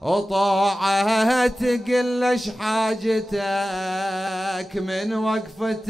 وطاعة تقلش حاجتك من وقفتك.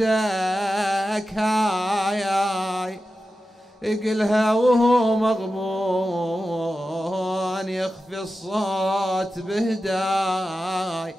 هاي هاي. يقلها وهو مغمون يخفي الصوت بهداي.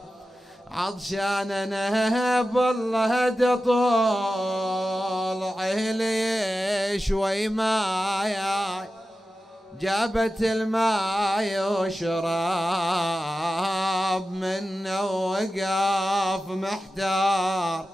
عطشان أنا بالله طول عيلي شوي ماي. جابت الماء وشراب منه وقاف محتار.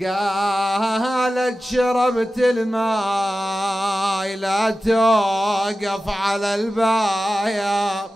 قالت شربت الماء لا توقف على البايا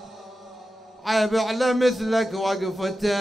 عيب على مثلك وقفته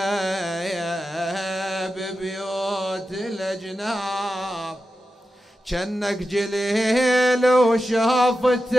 ببيوت الاجناب جنك جليل وشافتك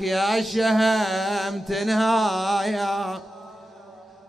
يا شهم تنهايا.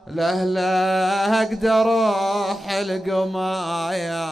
له لا أقدر أروح القمايا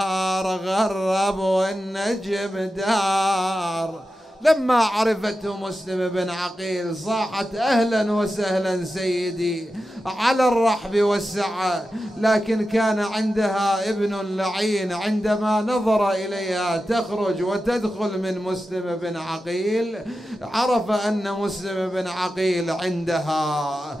غرب والنجم دار. لما عرفته مسلم بن عقيل صاحت أهلا وسهلا سيدي على الرحب والسعة لكن كان عندها ابن لعين عندما نظر إليها تخرج وتدخل من مسلم بن عقيل عرف أن مسلم بن عقيل عندها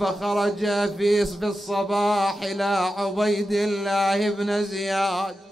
فخرج في الصباح إلى عبيد الله بن زياد.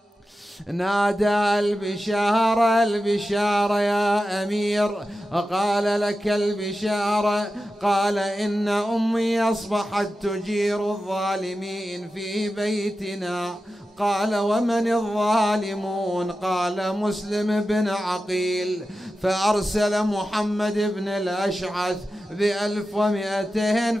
نادى البشارة البشارة يا أمير. قال لك البشارة قال إن أمي أصبحت تجير الظالمين في بيتنا. قال ومن الظالمون؟ قال مسلم بن عقيل. فأرسل محمد بن الأشعث بألف ومئتين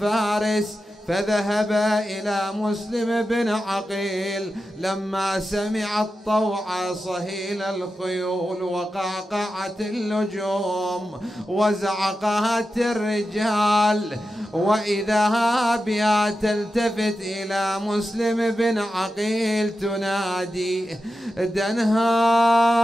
فارس فذهب إلى مسلم بن عقيل. لما سمع الطوع صهيل الخيول وقعقعة اللجوم وزعقات الرجال. وإذا بها تلتفت إلى مسلم بن عقيل تنادي دنهاض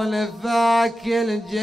لفاك الجيش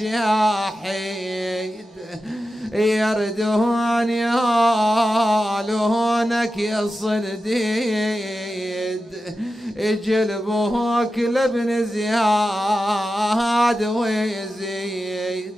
يا حيد. يالونك يا صنديد يجلبوك لابن زياد ويزيد.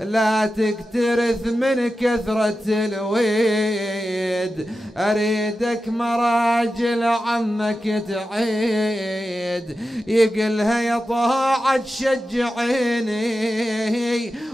لا تكترث من كثرة الويد أريدك مراجل عمك تعيد. يقلها يا طاعة تشجعيني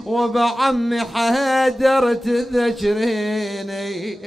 وبعمي حيدر تذكريني.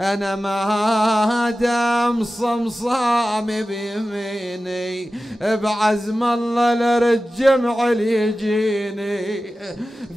أنا ما دام صمصامي بيميني بعزم الله لرجمع يجيني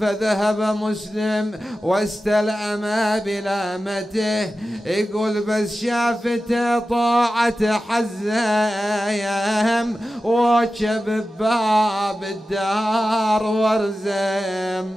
فذهب مسلم واستلأم بلامته. يقول بس شافته طاعة حزايم وشب باب الدار ورزم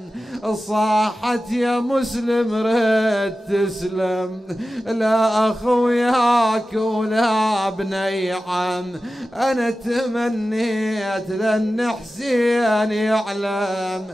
صاحت يا مسلم ريت تسلم. لا اخوياك ولا بني عم أنا تمنيت لأن حسين يعلم.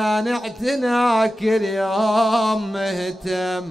اعتناك اليوم مهتم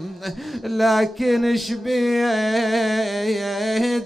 لكن شبيد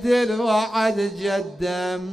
الوعد جدم.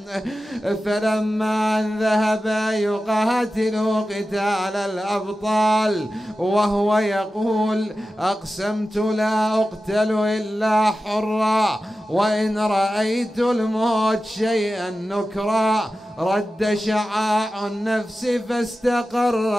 فلما ذهب يقاتل قتال الأبطال وهو يقول أقسمت لا أقتل إلا حرا وإن رأيت الموت شيئا نكرا. رد شعاع النفس فاستقر.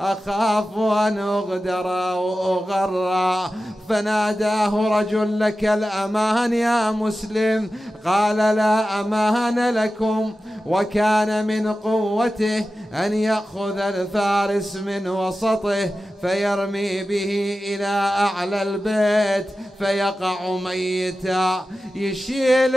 أخاف أن أغدر وأغر. فناداه رجل لك الأمان يا مسلم. قال لا أمان لكم. وكان من قوته أن يأخذ الفارس من وسطه فيرمي به إلى أعلى البيت فيقع ميتا. يشيل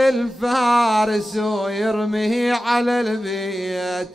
الفارس ويرميه على البيت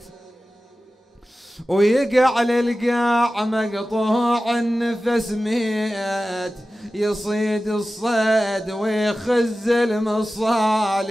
ويقع للقاع مقطوع النفس ميت. يصيد الصيد ويخز المصاليت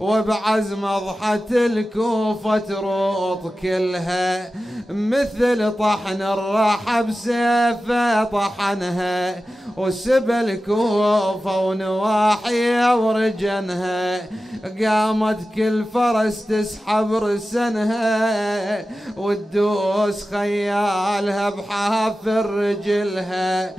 وبعزم اضحت الكوفة تروط كلها. مثل طحن الراحة بسيفه طحنها وسب الكوفة ونواحي ورجنها. قامت كل فرس تسحب رسنها وتدوس خيالها بحافر رجلها.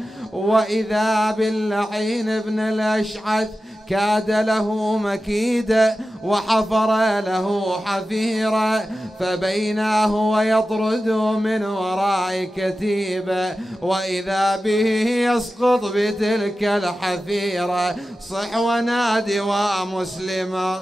وإذا باللعين ابن الأشعث كاد له مكيدا وحفر له حفيرا فبيناه ويطرد من وراء كتيبة وإذا به يسقط بتلك الحفيرة صح ونادي ومسلما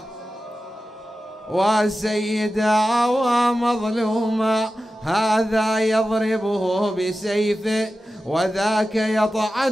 وسيدا ومظلوما هذا يضربه بسيفه وذاك يطعن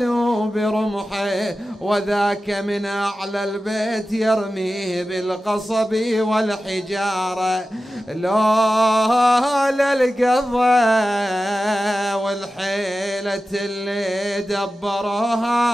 برمحه وذاك من أعلى البيت يرميه بالقصب والحجارة. لا للقضى والحيلة اللي دبروها.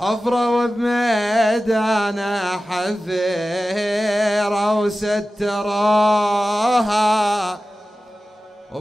حفرة وبميدان حذيرة وستروها.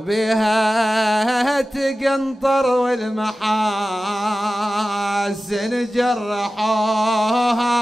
وبها تقنطر والمحاسن جرحوها.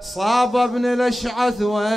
صاب ابن الأشعث ويح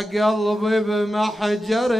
قلبي بمحجر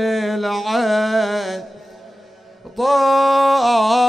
العين. طاعة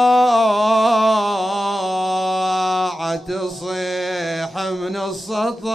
تصيح من السطح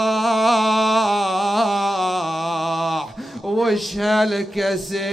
وش هالكسيرة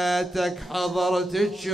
ريتك حضرت تشوف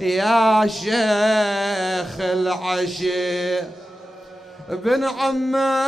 يا شيخ العشير بن عماياك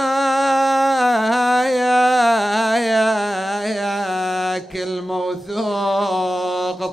الموثوق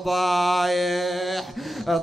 طايح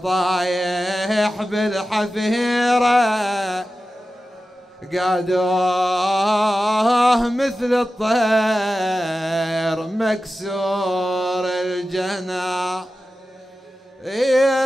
طايح. بالحفيرة. قادوه مثل الطير مكسور الجناح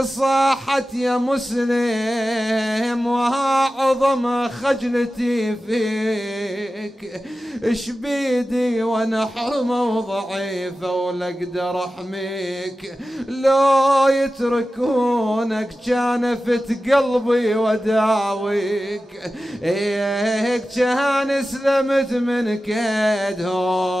صاحت يا مسلم وعظم خجلتي فيك. اش بيدي وأنا حرمة وضعيفة ولا أقدر أحميك. لو يتركونك كان فت قلبي وداويك. ايك كان سلمت من كيدهم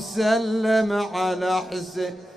سلم على حسين.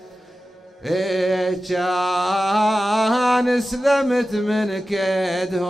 كان سلمت من كيدهم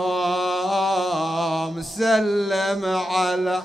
سلم على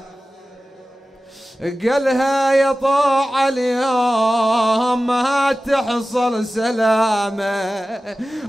قالها يا طاع اليوم ما تحصل سلامة.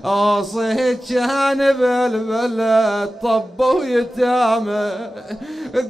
أوصيك كان بالبلد طب ويتامة.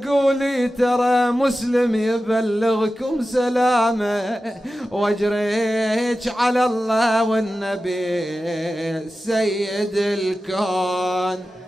قولي ترى مسلم يبلغكم سلامة. واجريك على الله والنبي سيد الكون.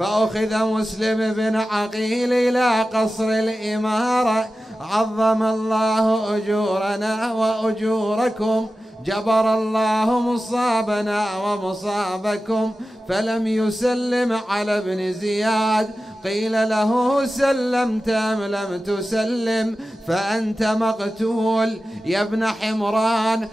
فأخذ مسلم بن عقيل إلى قصر الإمارة. عظم الله أجورنا وأجوركم. جبر الله مصابنا ومصابكم. فلم يسلم على ابن زياد. قيل له سلمت أم لم تسلم؟ فأنت مقتول. يا ابن حمران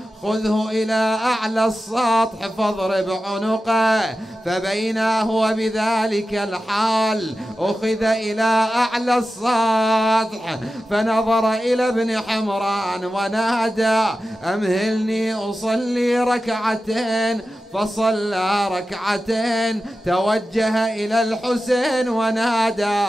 خذه إلى أعلى السطح فاضرب عنقه. فبينا هو بذلك الحال أخذ إلى أعلى السطح. فنظر إلى ابن حمران ونادى أمهلني أصلي ركعتين. فصلى ركعتين توجه إلى الحسين ونادى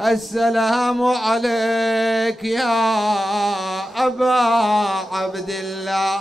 السلام عليك يا أبا عبد الله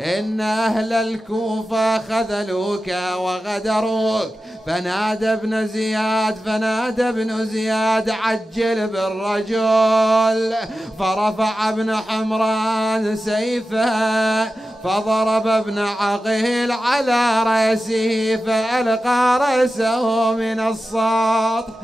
إن أهل الكوفة خذلوك وغدروك فنادى ابن زياد فنادى ابن زياد عجل بالرجل. فرفع ابن حمران سيفه فضرب ابن عقيل على رأسه فألقى رأسه من السطح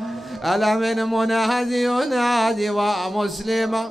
ألا من منادي ينادي ومسلمة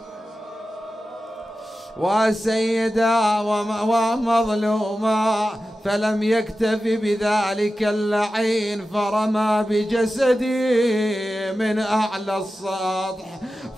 وسيدا ومظلوما فلم يكتف بذلك اللعين فرمى بجسدي من أعلى السطح.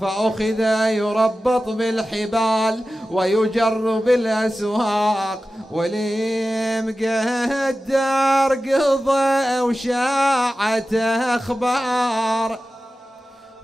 فأخذ يربط بالحبال ويجر بالأسواق. وليم قدر قضى وشاعت أخبار.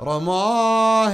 رماه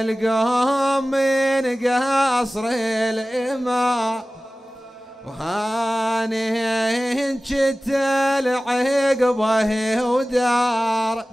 القوم من قصر الإمام وهاني جت عقبه ودار.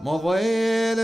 مضي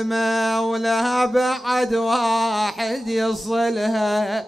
ولا بعد واحد يصلها.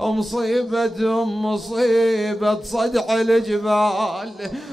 مصيبة مصيبة صدع الجبال.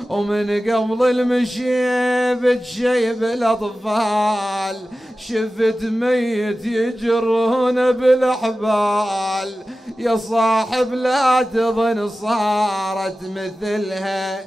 ومن قبل المشي بتشيب الأطفال. شفت ميت يجرون بالأحبال. يا صاحب لا تظن صارت مثلها.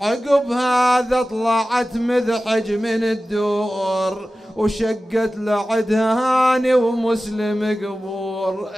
عقب هذا طلعت مذحج من الدور. وشقت لعدهاني ومسلم قبور.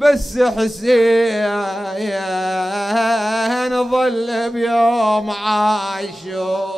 بس حسين ظل بيوم عاشور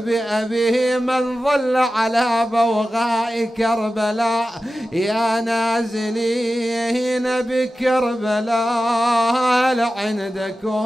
بأبيه من ظل على بوغاء كربلاء يا نازلين بكربلاء لعندكم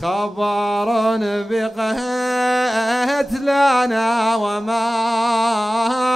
خبر بقتلنا وما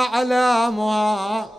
أعلامها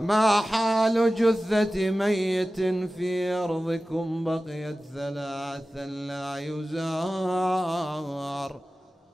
ما حال جثة ميت في أرضكم بقيت ثلاثا لا يزار.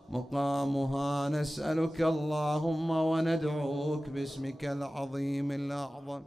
مقامها نسألك اللهم وندعوك باسمك العظيم الأعظم.